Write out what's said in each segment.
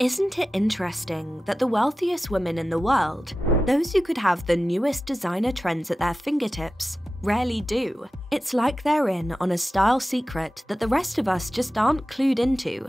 Isn't it interesting that the wealthiest women in the world, those who could have the newest designer trends at their fingertips, rarely do? It's like they're in on a style secret that the rest of us just aren't clued into.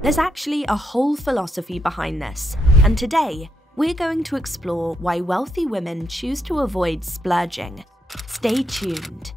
There's actually a whole philosophy behind this, and today, we're going to explore why wealthy women choose to avoid splurging. Stay tuned.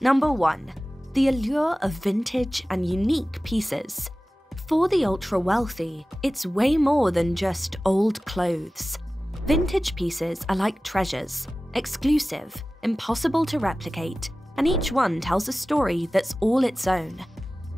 Number 1. The allure of vintage and unique pieces. For the ultra wealthy, it's way more than just old clothes. Vintage pieces are like treasures, exclusive, impossible to replicate, and each one tells a story that's all its own.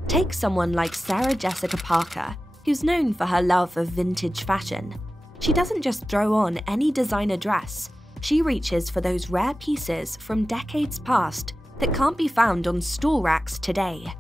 Take someone like Sarah Jessica Parker, who's known for her love of vintage fashion. She doesn't just throw on any designer dress, she reaches for those rare pieces from decades past that can't be found on store racks today.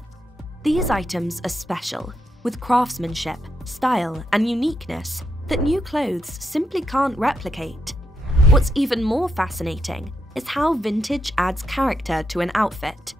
These items are special, with craftsmanship, style, and uniqueness that new clothes simply can't replicate. What's even more fascinating is how vintage adds character to an outfit.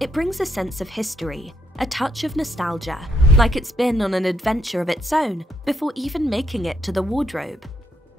It brings a sense of history, a touch of nostalgia, like it's been on an adventure of its own before even making it to the wardrobe.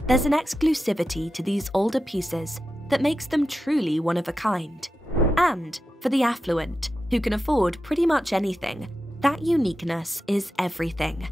There's an exclusivity to these older pieces that makes them truly one of a kind. And for the affluent, who can afford pretty much anything, that uniqueness is everything.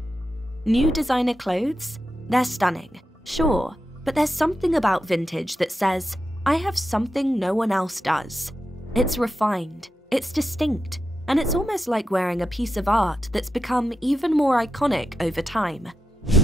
New designer clothes? They're stunning, sure, but there's something about vintage that says, I have something no one else does. It's refined, it's distinct, and it's almost like wearing a piece of art that's become even more iconic over time.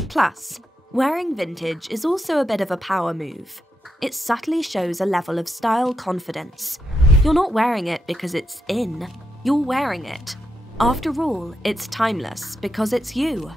Plus, wearing vintage is also a bit of a power move. It subtly shows a level of style confidence. You're not wearing it because it's in, you're wearing it after all, it's timeless because it's you.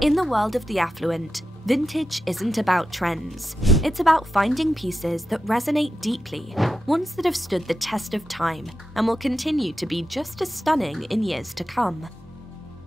In the world of the affluent, vintage isn't about trends. It's about finding pieces that resonate deeply, ones that have stood the test of time and will continue to be just as stunning in years to come.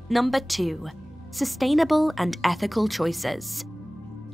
Number 2. Sustainable and ethical choices.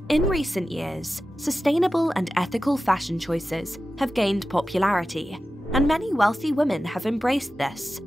In recent years, sustainable and ethical fashion choices have gained popularity, and many wealthy women have embraced this.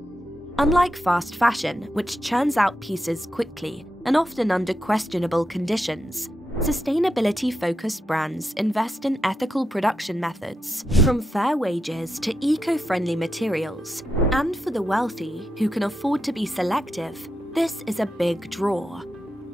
Unlike fast fashion, which churns out pieces quickly and often under questionable conditions, sustainability focused brands invest in ethical production methods, from fair wages to eco friendly materials. And for the wealthy, who can afford to be selective, this is a big draw.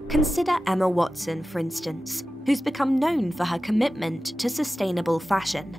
Consider Emma Watson, for instance, who's become known for her commitment to sustainable fashion.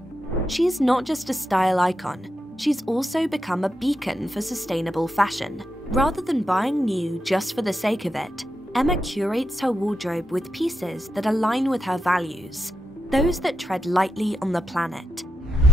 She is not just a style icon, she's also become a beacon for sustainable fashion. Rather than buying new just for the sake of it, Emma curates her wardrobe with pieces that align with her values, those that tread lightly on the planet.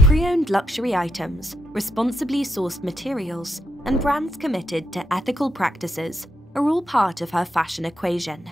Pre owned luxury items, responsibly sourced materials, and brands committed to ethical practices are all part of her fashion equation.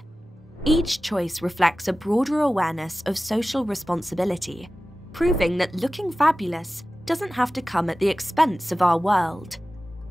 Each choice reflects a broader awareness of social responsibility, proving that looking fabulous doesn't have to come at the expense of our world.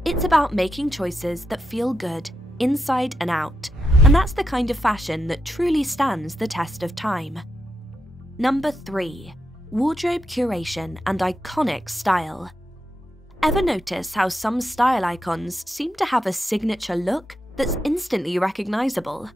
It's about making choices that feel good, inside and out, and that's the kind of fashion that truly stands the test of time. Number 3. Wardrobe curation and iconic style. Ever notice how some style icons seem to have a signature look that's instantly recognizable?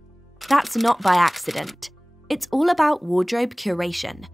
That's not by accident. It's all about wardrobe curation,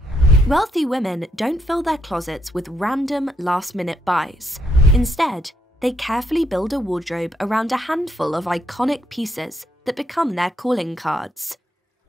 Wealthy women don't fill their closets with random last minute buys. Instead, they carefully build a wardrobe around a handful of iconic pieces that become their calling cards.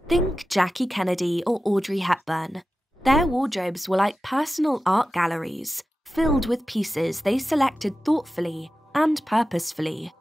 Think Jackie Kennedy or Audrey Hepburn. Their wardrobes were like personal art galleries, filled with pieces they selected thoughtfully and purposefully.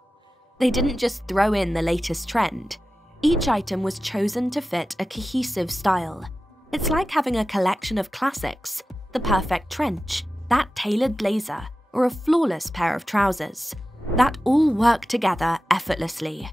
They didn't just throw in the latest trend. Each item was chosen to fit a cohesive style, it's like having a collection of classics, the perfect trench, that tailored blazer, or a flawless pair of trousers, that all work together effortlessly.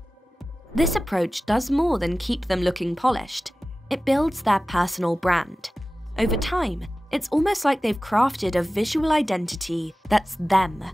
This approach does more than keep them looking polished, it builds their personal brand. Over time, it's almost like they've crafted a visual identity that's them.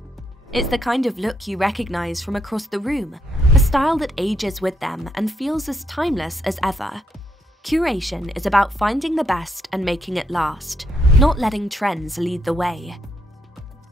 It's the kind of look you recognize from across the room, a style that ages with them and feels as timeless as ever. Curation is about finding the best and making it last, not letting trends lead the way.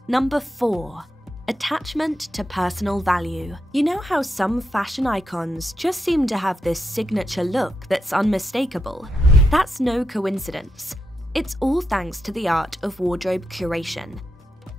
Number 4. attachment to personal value. You know how some fashion icons just seem to have this signature look that's unmistakable? That's no coincidence. It's all thanks to the art of wardrobe curation.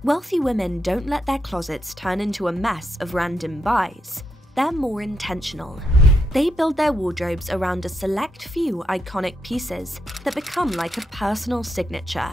Wealthy women don't let their closets turn into a mess of random buys. They're more intentional. They build their wardrobes around a select few iconic pieces that become like a personal signature.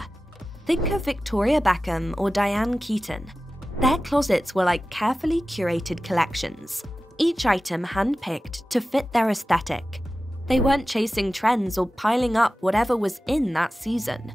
Think of Victoria Beckham or Diane Keaton. Their closets were like carefully curated collections, each item handpicked to fit their aesthetic. They weren't chasing trends or piling up whatever was in that season.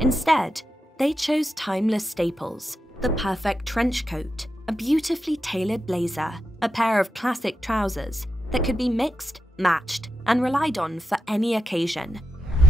Instead, they chose timeless staples the perfect trench coat, a beautifully tailored blazer, a pair of classic trousers that could be mixed, matched, and relied on for any occasion.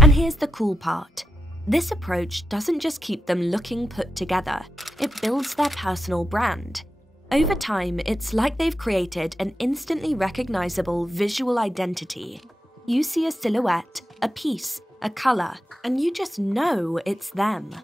And here's the cool part this approach doesn't just keep them looking put together, it builds their personal brand. Over time, it's like they've created an instantly recognizable visual identity. You see a silhouette, a piece, a color, and you just know it's them.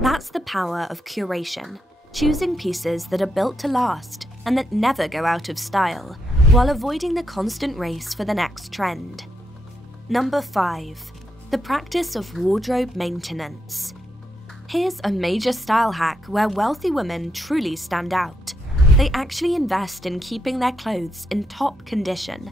That's the power of curation, choosing pieces that are built to last and that never go out of style, while avoiding the constant race for the next trend. Number 5 the practice of wardrobe maintenance. Here's a major style hack where wealthy women truly stand out. They actually invest in keeping their clothes in top condition,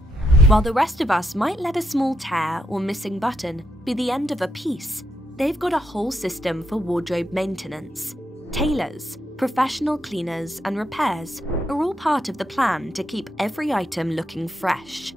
while the rest of us might let a small tear or missing button be the end of a piece. They've got a whole system for wardrobe maintenance. Tailors, professional cleaners, and repairs are all part of the plan to keep every item looking fresh.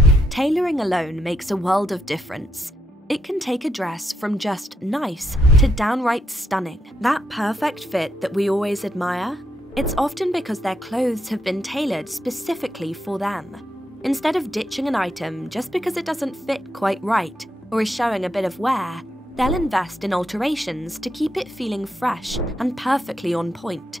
Tailoring alone makes a world of difference, it can take a dress from just nice to downright stunning. That perfect fit that we always admire, it's often because their clothes have been tailored specifically for them. Instead of ditching an item just because it doesn't fit quite right or is showing a bit of wear, they'll invest in alterations to keep it feeling fresh and perfectly on point,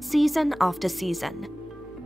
season after season.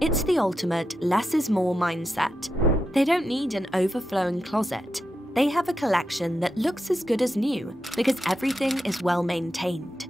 It's the ultimate less is more mindset. They don't need an overflowing closet they have a collection that looks as good as new because everything is well maintained.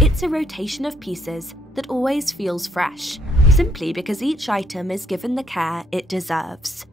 It's a rotation of pieces that always feels fresh, simply because each item is given the care it deserves.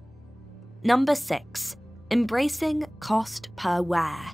Number 6. Embracing cost per wear.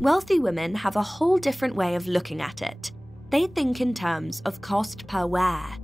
Wealthy women have a whole different way of looking at it. They think in terms of cost per wear.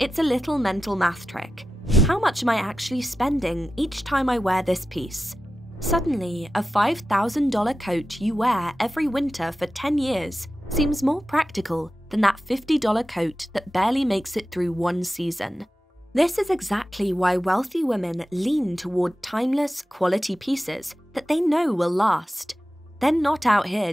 It's a little mental math trick. How much am I actually spending each time I wear this piece? Suddenly, a $5,000 coat you wear every winter for 10 years seems more practical than that $50 coat that barely makes it through one season. This is exactly why wealthy women lean toward timeless, quality pieces that they know will last. They're not out here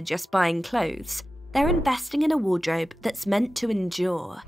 just buying clothes, they're investing in a wardrobe that's meant to endure.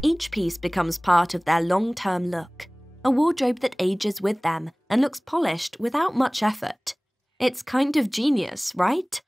Each piece becomes part of their long term look, a wardrobe that ages with them and looks polished without much effort. It's kind of genius, right?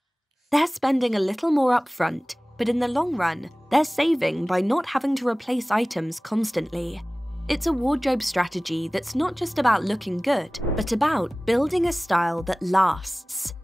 They're spending a little more upfront, but in the long run, they're saving by not having to replace items constantly. It's a wardrobe strategy that's not just about looking good, but about building a style that lasts.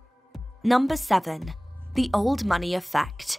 Number 7. The Old Money Effect.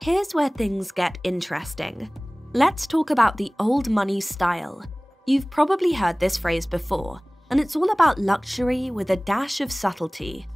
Here's where things get interesting. Let's talk about the old money style, You've probably heard this phrase before, and it's all about luxury with a dash of subtlety.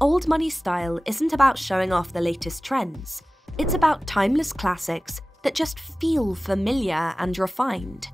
Old money style isn't about showing off the latest trends, it's about timeless classics that just feel familiar and refined.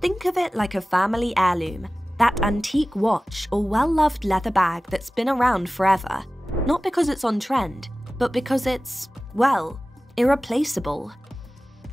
Think of it like a family heirloom, that antique watch or well loved leather bag that's been around forever, not because it's on trend, but because it's, well, irreplaceable.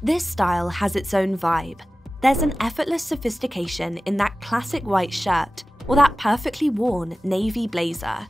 This style has its own vibe, there's an effortless sophistication in that classic white shirt or that perfectly worn navy blazer.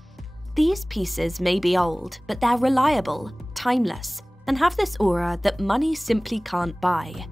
These pieces may be old, but they're reliable, timeless, and have this aura that money simply can't buy.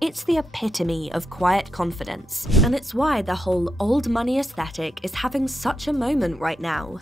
It's the epitome of quiet confidence, and it's why the whole old money aesthetic is having such a moment right now.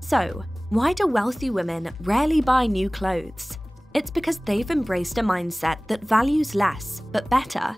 So, why do wealthy women rarely buy new clothes? It's because they've embraced a mindset that values less, but better,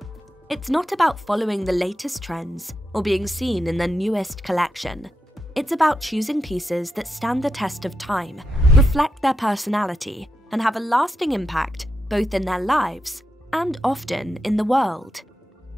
it's not about following the latest trends or being seen in the newest collection. It's about choosing pieces that stand the test of time, reflect their personality, and have a lasting impact both in their lives and often in the world.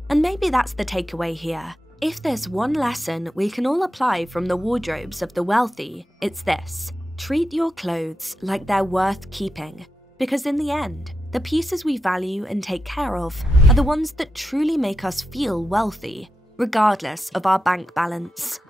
And maybe that's the takeaway here. If there's one lesson we can all apply from the wardrobes of the wealthy, it's this treat your clothes like they're worth keeping. Because in the end, the pieces we value and take care of are the ones that truly make us feel wealthy, regardless of our bank balance.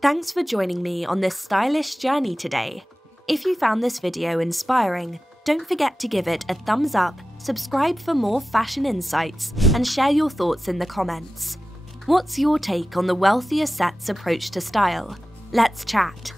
Thanks for joining me on this stylish journey today. If you found this video inspiring, don't forget to give it a thumbs up, subscribe for more fashion insights, and share your thoughts in the comments. What's your take on the wealthier set's approach to style? Let's chat.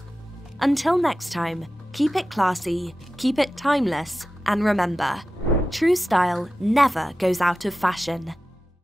Until next time, keep it classy, keep it timeless, and remember, true style never goes out of fashion.